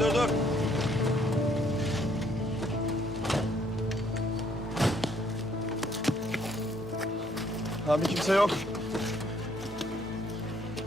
dur dur dur. Abi kimse yok.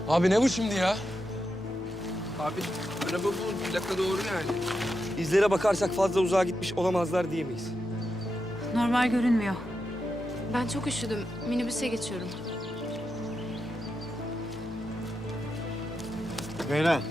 Abi ne bu şimdi ya? Abi araba bu plaka doğru yani. İzlere bakarsak fazla uzağa gitmiş olamazlar diyemeyiz. Normal görünmüyor. Ben çok üşüdüm. Minibüse geçiyorum. Beyler.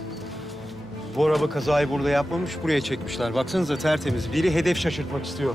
Bu araba kazayı burada yapmamış, buraya çekmişler. Baksanıza tertemiz. Biri hedef şaşırtmak istiyor.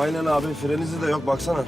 Aynen abi frenizi de yok baksana.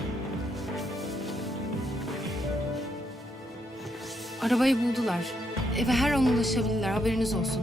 Arabayı buldular. Eve her an ulaşabilirler. Haberiniz olsun.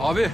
Abi.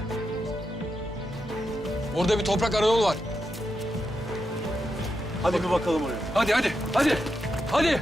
Orada bir toprak arayol var. Hadi bir bakalım oraya. Hadi hadi hadi. Hadi.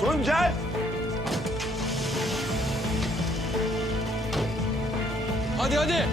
Tuncel! Hadi hadi.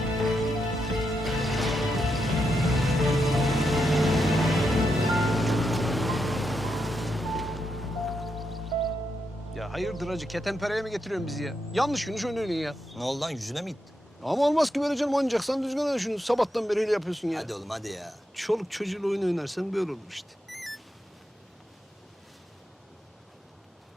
Ya hayırdır hacı ketenpereye mi getiriyorsun bizi ya? Yanlış Yunus oynuyorsun ya. Ne oldu lan yüzüne mi gitti? Ama olmaz ki böyle canım oynayacaksan düzgün oyna şunu. Sabahtan beri öyle yapıyorsun ya. Hadi oğlum hadi ya. Çoluk çocuğuyla oyun oynarsan böyle olur işte.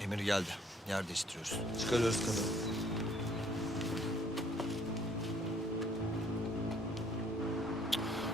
Emir geldi. Yer değiştiriyoruz. Çıkarıyoruz kadını.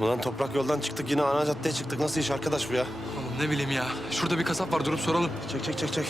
Ulan toprak yoldan çıktık yine ana caddeye çıktık. Nasıl iş arkadaş bu ya? Oğlum ne bileyim ya. Şurada bir kasap var durup soralım. Çek çek çek çek.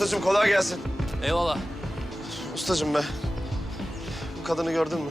Ustacığım kolay gelsin. Eyvallah. Ustacığım be. Bu kadını gördün mü?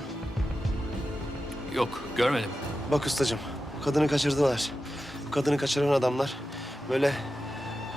Yok görmedim. Bak ustacığım. Bu kadını kaçırdılar. Bu kadını kaçıran adamlar böyle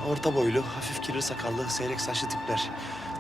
orta boylu, hafif kirli sakallı, seyrek saçlı tipler.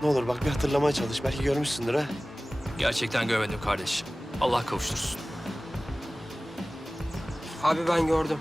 Ne olur bak bir hatırlamaya çalış. Belki görmüşsündür ha. Gerçekten görmedim kardeş. Allah kavuştursun. Abi ben gördüm.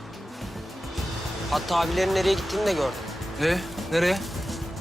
Hatta abilerin nereye gittiğini de gördüm. E nereye?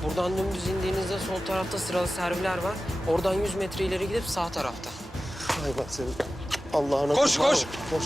Buradan dümdüz indiğinizde sol tarafta sıralı serviler var. Oradan 100 metre ileri gidip sağ tarafta. Ay bak senin. Allah'ına Koş, kurban koş. ol. Koş.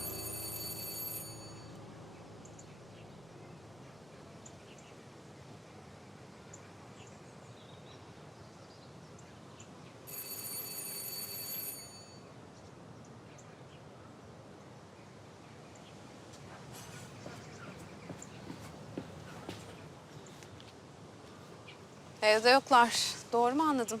Evde yoklar. Doğru mu anladım?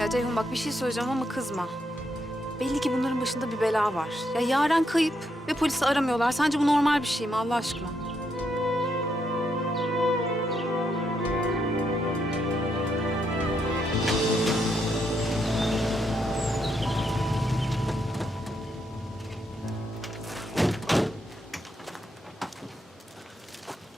Ya Ceyhun bak bir şey söyleyeceğim ama kızma. Belli ki bunların başında bir bela var. Ya Yaren kayıp ve polisi aramıyorlar. Sence bu normal bir şey mi Allah aşkına?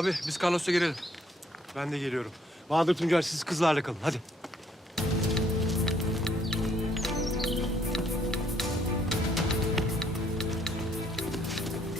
Abi biz Carlos'a girelim. Ben de geliyorum. Bahadır Tuncer siz kızlarla kalın. Hadi.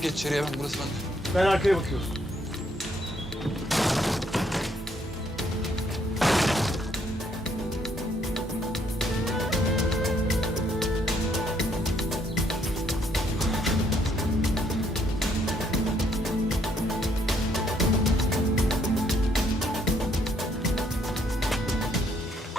Geç içeriye ben burası bende. Ben arkaya bakıyorum.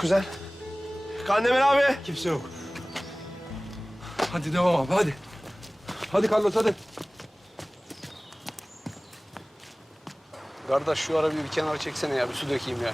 Kuzen. Kandemir abi. Kimse yok. Hadi devam abi hadi. Hadi Carlos hadi. Kardeş şu arabayı bir kenara çeksene ya bir su dökeyim ya.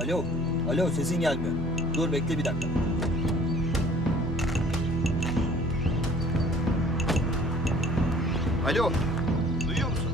Alo. Alo sesin gelmiyor. Dur bekle bir dakika. Alo. Duyuyor musun?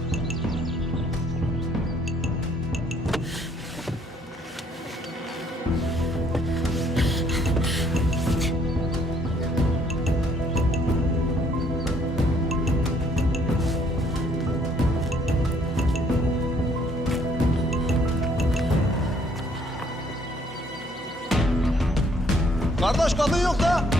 Kardeş kadın yok da.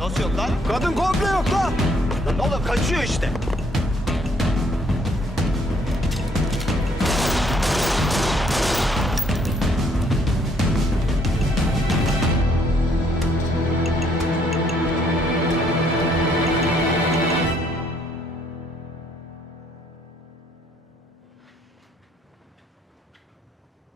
Nasıl yok lan? Kadın komple yok da. Lan oğlum kaçıyor işte.